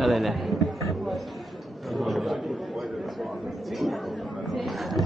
อะไรนะ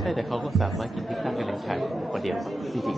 ใช่แต่เขาก็สามารถกินพิซซ่ากันในชายคนเดียวจริง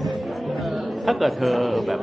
ๆถ้าเกิดเธอแบบ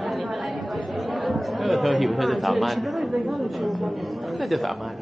ถ้าเกิดเธอหิวเธอจะสามารถน่าจะสามารถ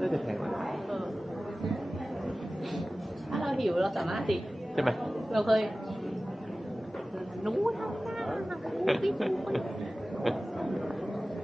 น่าจะแพงกว่าถ้าเราหิวเราสามารถสิใช่ไหมเราเคยหนูทำหน้าหนูพี่หนู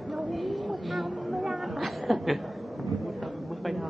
หนูทำไม่ได้ ไม่ค่อยท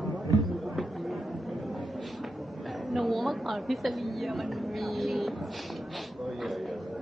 หนูเมื่อก่อนพิซซีอะมันมี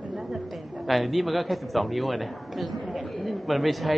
มันน่าจะเป็นแบบำแต่นี่มันก็แค่12นิ้วอะนะหนึ่งหนึ่งมันไม่ใช่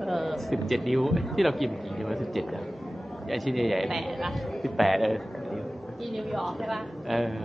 เออ17นิ้วที่เรากินเมื่อกี้มัน17นะไอชิ้นใหญ่แปดละๆ18เออที่นิวยอร์กใช่ปะเออ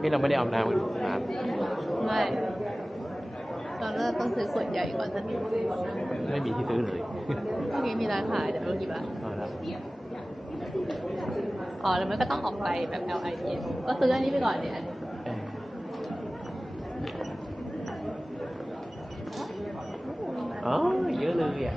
นี่เราไม่ได้เอาน้ำมาไม่ตอนแรกต้องซื้อขวดใหญ่ก่อนสักนิดไม่มีที่ซื้อเลยเมื่อกี้มีร้านขายแต่ไม่รู้กี่บาทเอาละอ๋อแล้วมันก็ต้องออกไปแบบ L I N ก็ซื้ออันนี้ไปก่อนเนี่ยเอออ๋อเยอะเลยอะ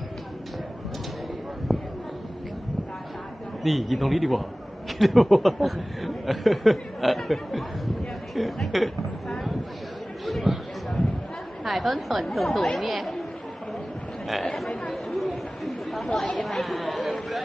นี่กินตรงนี้ดีกว่า กินดีกว่าเออถ่ายต้นสนสูงๆเนี่ยเออก็เคยมา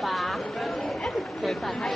ฟ้าสวนสัตว์ให้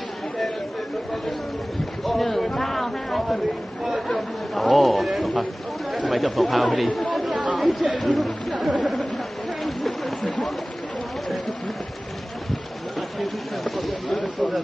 หนึ่งเก้าห้าศูนย์โอ้สงครามทำไมจบสงครามพอดี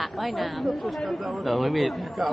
ระว่ายน้ To przeszkadzało เราไม่มี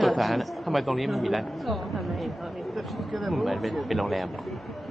สุสานอะทำไมตรงนี้มันมีร้านำทำไมเขาไม่ te wszystkie เหมือน demonstracje. เป็นเป็นโรงแรมอะ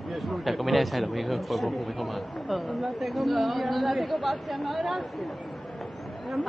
Wiesz, ludzie แต่ก็ไม่แน่ใจหรอกไม่เคยคนคงไม่เข้ามา เออ Dlatego mówię, dlatego babcia ma rację.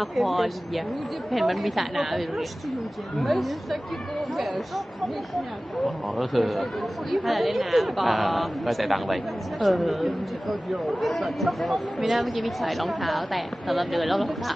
a foglia per man mi มี na về rồi Ồ, có khờ hay là lên nào có ก็จ่ายตังค์ไปอไม่น่าเมื่อกี้มีสายรองเท้า แต่สำหรับเดินรอบรองเท้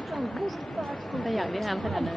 แต่อยากได้น้ำขนาดนั้น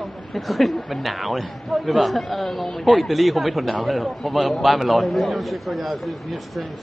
มันหนาวเลยหรือเปล่าเอองงเหมือนพวกอิตาลีคงไม่ทนหนาวเลยหรอกเพราะบ้านมันร้อน Alleen als je kan, ja, het is meer strength.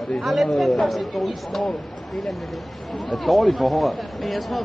Het is niet Het is niet hoor. ไม่ใช่ชอ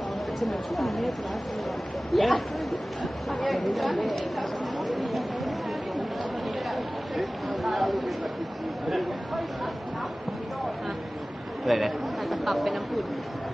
ะไรนะอาจจะปรับเป็นน้ำอุ่น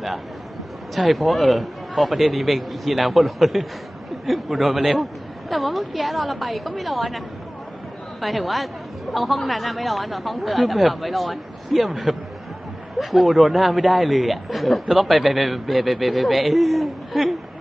เหรอใช่เพราะว่าเออเพราะประเทศนี้เป็นอีกีน้ำโคตรร้อนกูโดนมาเล็บแต่ว่าเมื่อกี้ตอนเราไปก็ไม่ร้อนนะหมายถึงว่าตรงห้องนั้นน่ะไม่ร้อนแต่ห้องเธออาจจะปรับไม่ร้อนเที่ยมแบบ กูโดนหน้าไม่ได้เลยอะแบบจะต้องไปไปไปไปไปไปไปไป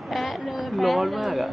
แพ้เลยแพ้เลยร้อนมากอะ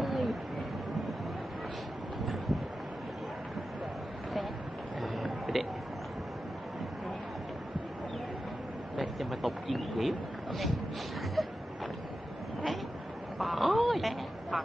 แพ้ไปเด็กแม่จะมาตบยิงอีกแล้วแพ้ปาแพ้ปา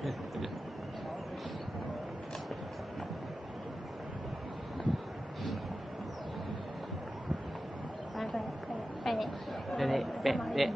แพ้แพ้แพ้เด็กเด็กเด็ก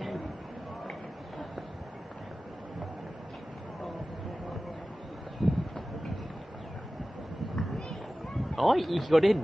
โอ้ยอีโกลเด้น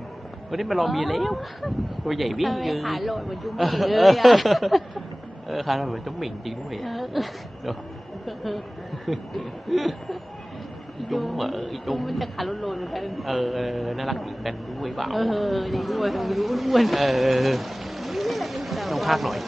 โกลเด้นมารอเมียแล้ว ตัวใหญ่วิ่งทำไมเลยขาโหลดเหมือนจุ๊บหมีเลยอะเออขาเราเหมือนจ้าหมิงจริงด้วยเออเดี๋ยวอีจุ้มเหรออีจุ๊จุ้บมมันจะขาโหลดๆเหมือนกันเออเออน่ารักเหมือนกันด้วยเปล่า เออจริงด้วยต้องรู้อ้วนเออ ภาคหน่อย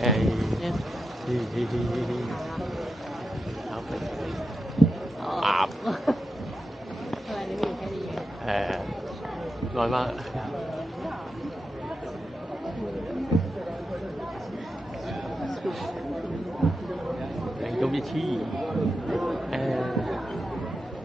ไอ้ฮิฮิฮิฮิเอาไปอาบเออน้อยมากไอ้ยมิชี้เออ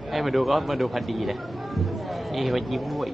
ให้มาดูก็มาดูพอดีเลย มันยิ้มด้วย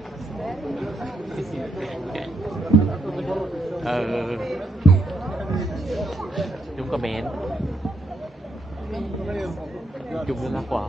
เออจุ๊บกับเมนจุ๊บน่ารักกว่า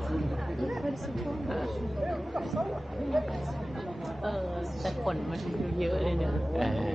เออแต่ขนมันเยอะเลยเนี่ยเออ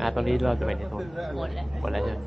อะตอนนี้เราจะไปในโซนหมดแล้วหมดแล้วใช่ไหม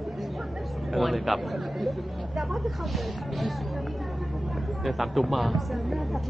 แล้วก็เลยกลับ เดินสามจุ๊บมา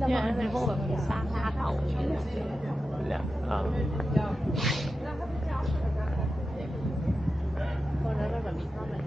เนี่ยมันเป็นพวกแบบสร้างหน้าเก่าอย่างเงี้ยแล้วเออตอนนั้นมันแบบมีข้าวมัน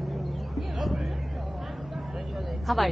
เข้าไป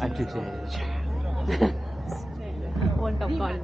อันจุดเจวนกลับก่อน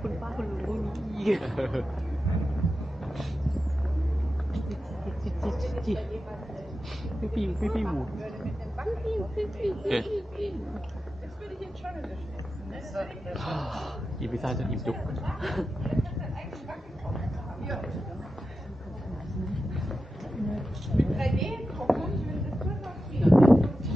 คุณป้าคุณลุง พี่ปิวพี่ปิวเอ๊ะอีพิซซ่าจนอิ่มจุก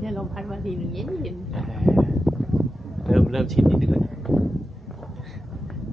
เนี่ยลมพัดมาทีหนึ่งเย็นเย็นเริ่มเริ่มชินนิดนึงแล้ว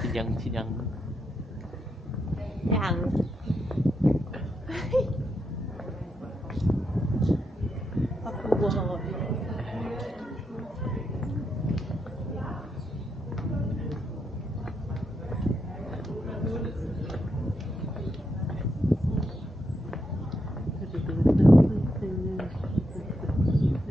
ชินยังชินยังอย่าง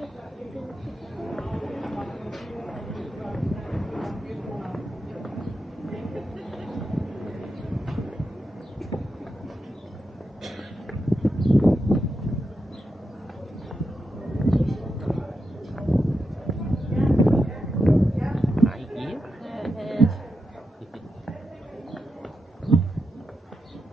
Thank you.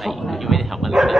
ไอ้ยังไม่ได้ทำอะไรเลย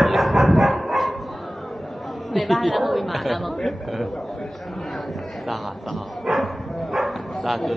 ในบ้านแล้วคุยหมาแล้วมั้งเออซาซาซาเกิน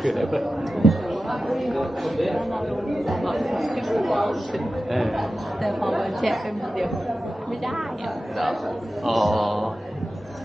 คืออะไรเพื่อน เออแต่พอมันแชะเป็นเดียวไม่ได้อะเหรออ๋อ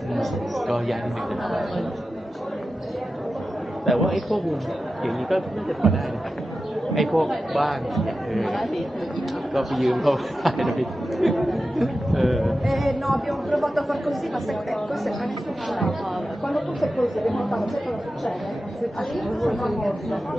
อืมก็ยากนิดนึงนะแต่ว่าไอ้พวกวงอย่างนี้ก็น่าจะพอได้นะไอ้พวกบ้านเออมันก็สีสวยดีนะก็ไปยืมเขาได้นะพี่เออ Eh, no, abbiamo provato a far così, ma se, eh, questo è il pane Quando tu fai così, devi fare, sai cosa succede? All'inizio non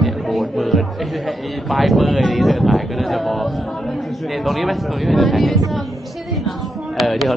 เนี่ยโบนเบิร์ดไอ้ไอ้ปลายเบอร์นี่เธอถ่ายก็น่าจะพอเนี่ยตรงนี้ไหมตรงนี้ไหมเธอถ่ายเออที่เขา